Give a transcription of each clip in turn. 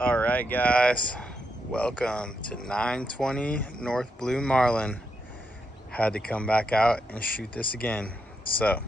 All right, guys, welcome to 920 North Blue Marlin. Had to come back out and shoot this again. So,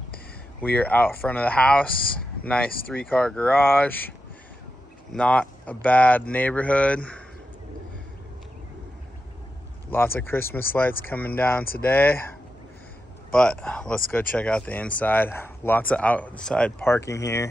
we are out front of the house. Nice three car garage. Not a bad neighborhood. Lots of Christmas lights coming down today. But let's go check out the inside. Lots of outside parking here.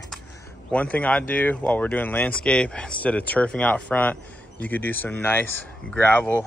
One thing I do while we're doing landscape, instead of turfing out front, you could do some nice gravel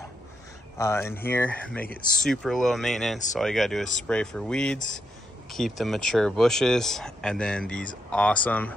uh, in here, make it super low maintenance. All you gotta do is spray for weeds, keep the mature bushes, and then these awesome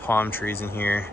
palm trees in here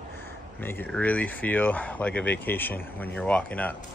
make it really feel like a vacation when you're walking up.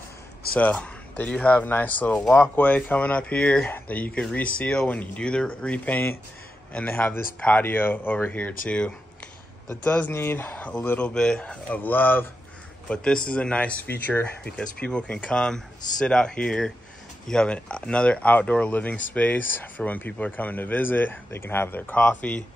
So they do have a nice little walkway coming up here that you could reseal when you do the repaint. And they have this patio over here too. That does need a little bit of love, but this is a nice feature because people can come sit out here. You have an, another outdoor living space for when people are coming to visit. They can have their coffee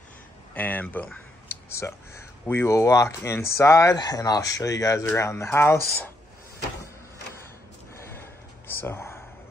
and boom. So we will walk inside and I'll show you guys around the house. So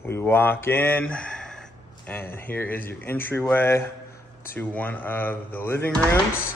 we walk in and here is your entryway to one of the living rooms.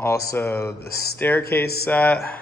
Also the staircase set.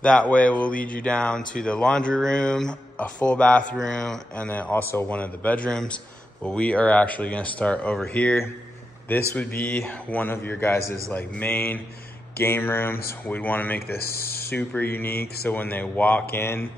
That way will lead you down to the laundry room, a full bathroom, and then also one of the bedrooms. But we are actually gonna start over here. This would be one of your guys's like main game rooms. We'd wanna make this super unique so when they walk in,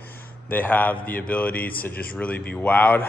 they have the ability to just really be wowed.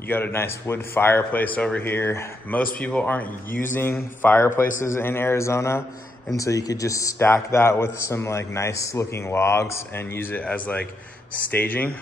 You got a nice wood fireplace over here. Most people aren't using fireplaces in Arizona. And so you could just stack that with some like nice looking logs and use it as like staging.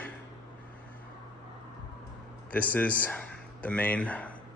This is the main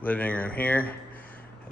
living room here.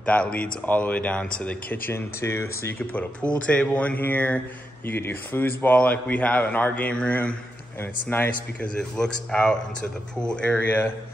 That leads all the way down to the kitchen too. So you could put a pool table in here. You could do foosball like we have in our game room and it's nice because it looks out into the pool area.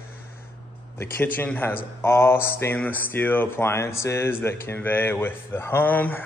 The kitchen has all stainless steel appliances that convey with the home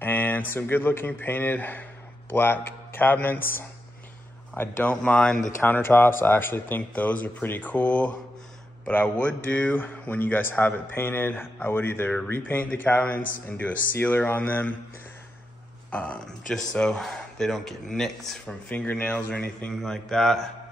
and some good looking painted black cabinets. I don't mind the countertops. I actually think those are pretty cool. But I would do, when you guys have it painted, I would either repaint the cabinets and do a sealer on them um, just so they don't get nicked from fingernails or anything like that.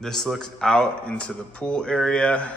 This looks out into the pool area.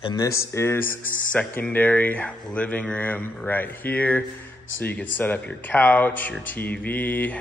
And this is secondary living room right here. So you could set up your couch, your TV,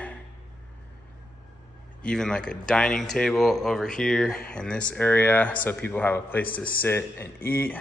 even like a dining table over here in this area so people have a place to sit and eat.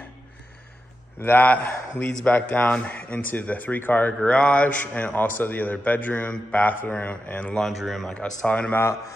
That leads back down into the three car garage and also the other bedroom, bathroom, and laundry room like I was talking about.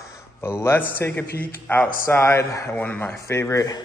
But let's take a peek outside at one of my favorite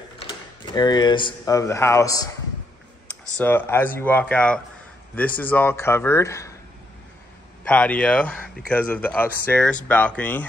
areas of the house. So as you walk out, this is all covered patio because of the upstairs balcony.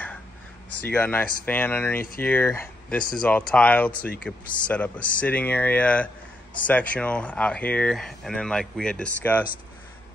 So you got a nice fan underneath here. This is all tiled so you could set up a sitting area sectional out here and then like we had discussed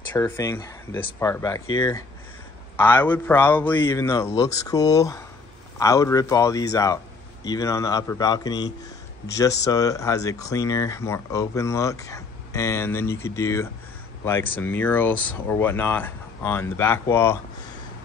turfing this part back here i would probably even though it looks cool i would rip all these out even on the upper balcony just so it has a cleaner more open look. And then you could do like some murals or whatnot on the back wall.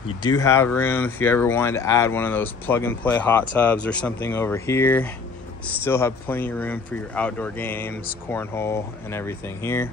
You do have room if you ever wanted to add one of those plug and play hot tubs or something over here. Still have plenty of room for your outdoor games, cornhole, and everything here.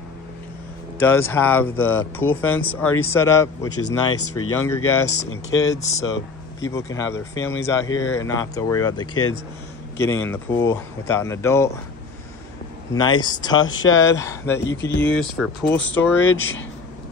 Does have the pool fence already set up, which is nice for younger guests and kids, so people can have their families out here and not have to worry about the kids getting in the pool without an adult. Nice tuff shed that you could use for pool storage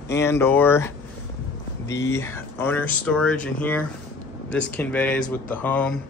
and or the owner storage in here. This conveys with the home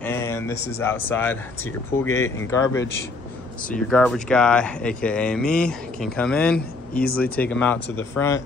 and this is outside to your pool gate and garbage. So your garbage guy, AKA me, can come in, easily take them out to the front.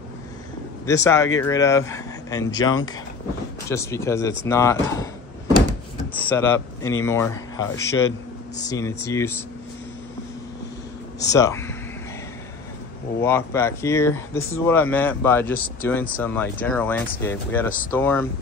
This I get rid of and junk just because it's not set up anymore how it should, seen its use. So We'll walk back here. This is what I meant by just doing some like general landscape. We had a storm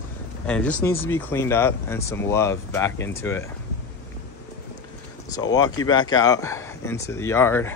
and it just needs to be cleaned up and some love back into it. So I'll walk you back out into the yard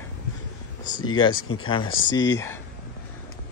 so you guys can kind of see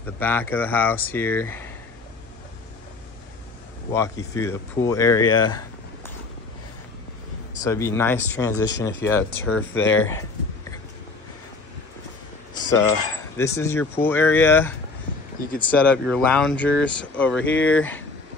the back of the house here. Walk you through the pool area. So it'd be nice transition if you had turf there. So this is your pool area. You could set up your loungers over here,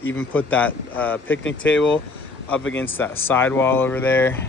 even put that uh, picnic table up against that sidewall over there.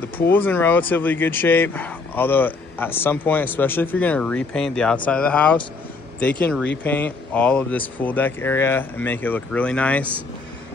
The pool's in relatively good shape, although at some point, especially if you're gonna repaint the outside of the house, they can repaint all of this pool deck area and make it look really nice.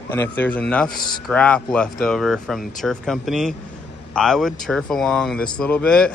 And if there's enough scrap left over from the turf company, I would turf along this little bit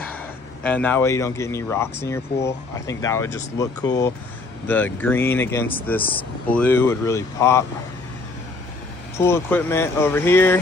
and that way you don't get any rocks in your pool. I think that would just look cool. The green against this blue would really pop. Pool equipment over here.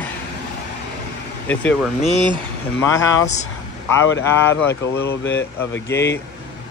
If it were me in my house, I would add like a little bit of a gate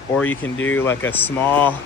or you can do like a small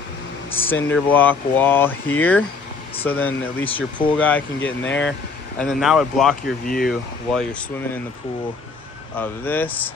cinder block wall here. So then at least your pool guy can get in there and then that would block your view while you're swimming in the pool of this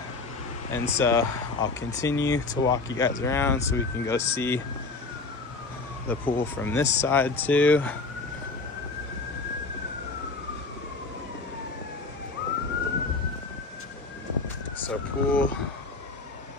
and so I'll continue to walk you guys around so we can go see the pool from this side too. So pool,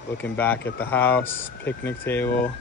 looking back at the house, picnic table,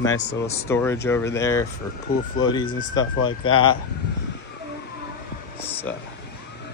nice little storage over there for pool floaties and stuff like that. So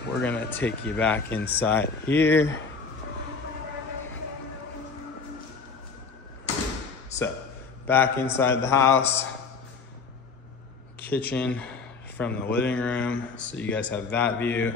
we're gonna take you back inside here. So back inside the house, kitchen from the living room. So you guys have that view.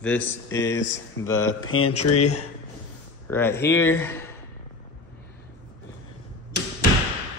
This is the pantry right here.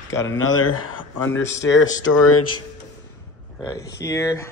Got another under stair storage right here.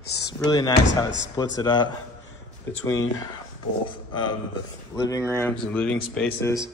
It's really nice how it splits it up between both of the living rooms and living spaces.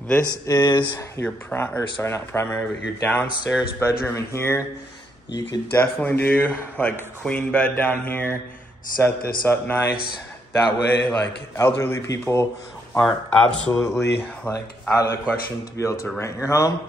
This is your pri or sorry, not primary, but your downstairs bedroom in here. You could definitely do like queen bed down here, set this up nice. That way, like elderly people aren't absolutely like out of the question to be able to rent your home.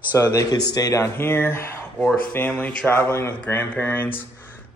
So they could stay down here or family traveling with grandparents.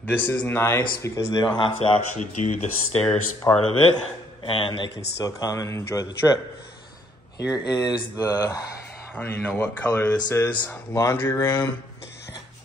This is nice because they don't have to actually do the stairs part of it and they can still come and enjoy the trip. Here is the, I don't even know what color this is, laundry room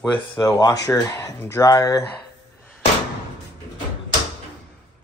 with the washer and dryer.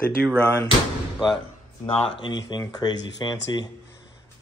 They do run, but not anything crazy fancy.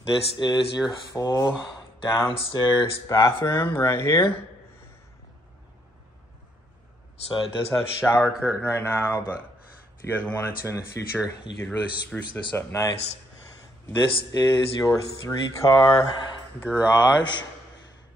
This is your full downstairs bathroom right here. So it does have shower curtain right now, but if you guys wanted to in the future, you could really spruce this up nice. This is your three car garage.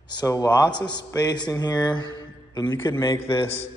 So lots of space in here. And you could make this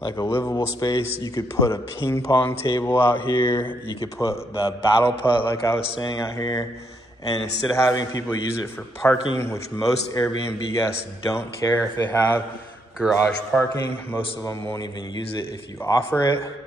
like a livable space. You could put a ping pong table out here. You could put the battle putt like I was saying out here. And instead of having people use it for parking, which most Airbnb guests don't care if they have garage parking, most of them won't even use it if you offer it.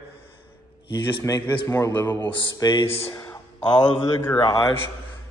You just make this more livable space all of the garage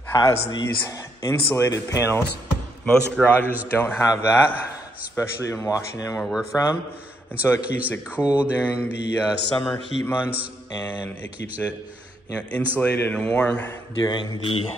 has these insulated panels. Most garages don't have that, especially in Washington where we're from. And so it keeps it cool during the uh, summer heat months and it keeps it you know, insulated and warm during the,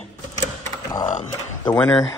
um, the winter.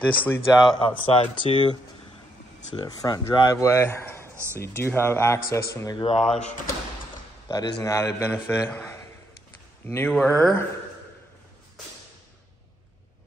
This leads out outside too to the front driveway. So you do have access from the garage. That is an added benefit newer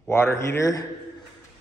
water heater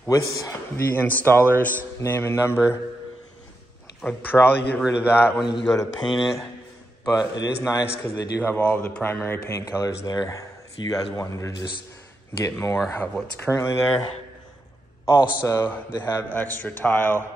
with the installer's name and number. I'd probably get rid of that when you go to paint it, but it is nice because they do have all of the primary paint colors there if you guys wanted to just get more of what's currently there. Also, they have extra tile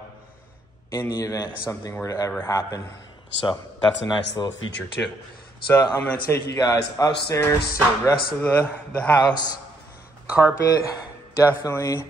in the event something were to ever happen. So that's a nice little feature too. So I'm gonna take you guys upstairs to the rest of the, the house carpet definitely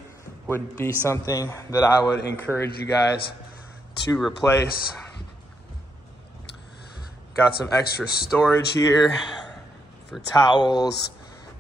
would be something that I would encourage you guys to replace. Got some extra storage here for towels,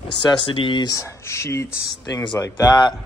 necessities, sheets, things like that.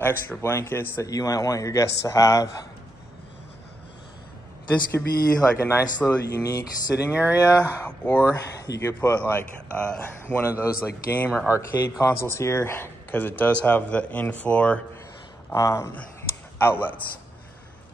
Extra blankets that you might want your guests to have. This could be like a nice little unique sitting area, or you could put like uh, one of those like game or arcade consoles here because it does have the in-floor um, outlets.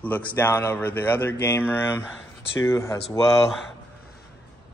Looks down over the other game room too as well.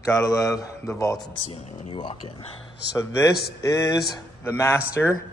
Gotta love the vaulted ceiling when you walk in. So this is the master.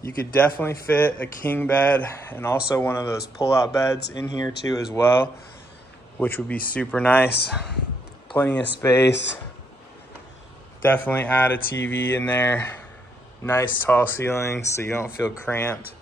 You could definitely fit a king bed and also one of those pull-out beds in here too as well, which would be super nice. Plenty of space. Definitely add a TV in there. Nice tall ceilings so you don't feel cramped.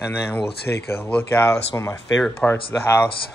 And then we'll take a look out. It's one of my favorite parts of the house.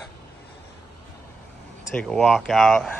Take a walk out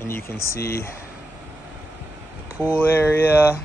and you can see the pool area.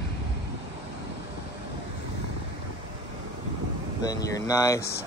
Then your nice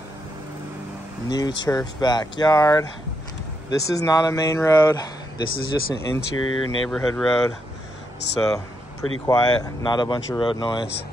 new turf backyard. This is not a main road. This is just an interior neighborhood road. So pretty quiet, not a bunch of road noise,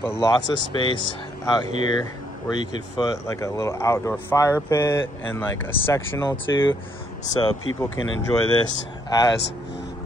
but lots of space out here where you could put like a little outdoor fire pit and like a sectional too so people can enjoy this as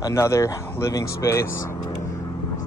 another living space.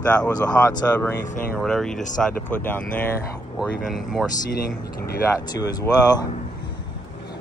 That was a hot tub or anything or whatever you decide to put down there or even more seating, you can do that too as well.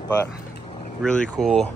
But really cool,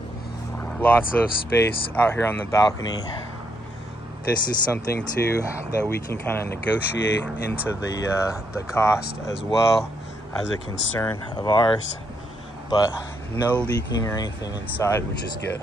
lots of space out here on the balcony. This is something too that we can kind of negotiate into the, uh, the cost as well as a concern of ours, but no leaking or anything inside, which is good.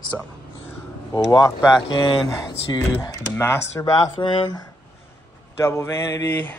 So we'll walk back in to the master bathroom, double vanity,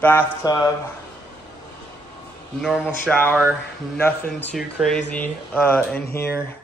bathtub, normal shower, nothing too crazy uh, in here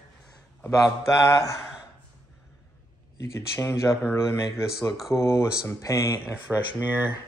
about that. You could change up and really make this look cool with some paint and a fresh mirror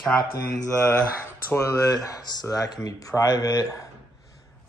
captain's uh, toilet, so that can be private.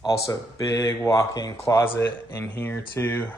Also big walk-in closet in here too.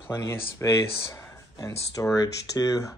Plenty of space and storage too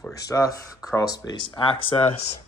for your stuff. Crawl space access.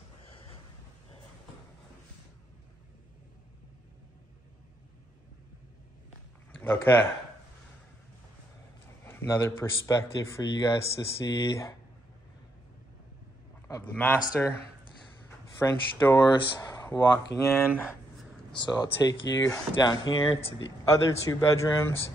Okay. Another perspective for you guys to see of the master. French doors walking in. So I'll take you down here to the other two bedrooms.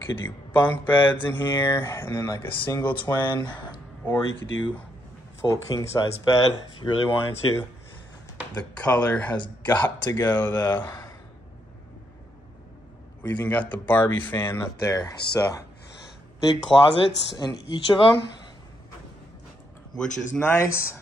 Could do bunk beds in here and then like a single twin, or you could do full king size bed if you really wanted to. The color has got to go though. We even got the Barbie fan up there. So big closets in each of them, which is nice.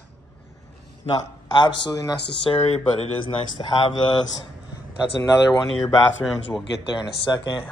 Not absolutely necessary, but it is nice to have those. That's another one of your bathrooms. We'll get there in a second.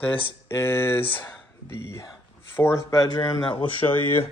This is the fourth bedroom that we'll show you.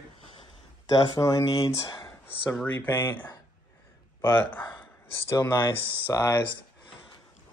Definitely needs some repaint, but still nice sized.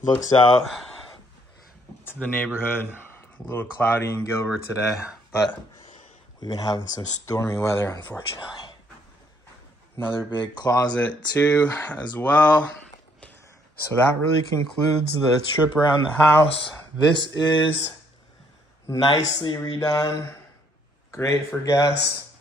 Looks out to the neighborhood. A little cloudy in Gilbert today, but we've been having some stormy weather, unfortunately. Another big closet too, as well. So that really concludes the trip around the house. This is nicely redone. Great for guests.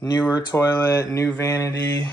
Newer toilet, new vanity,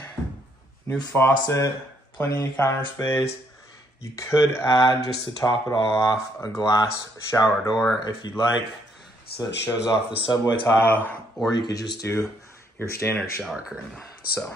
new faucet, plenty of counter space. You could add, just to top it all off, a glass shower door if you'd like, so it shows off the subway tile, or you could just do your standard shower curtain. So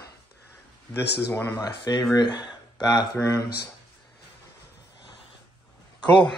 this is one of my favorite bathrooms. Cool.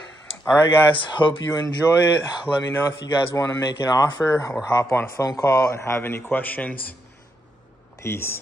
All right, guys, hope you enjoy it. Let me know if you guys want to make an offer or hop on a phone call and have any questions. Peace.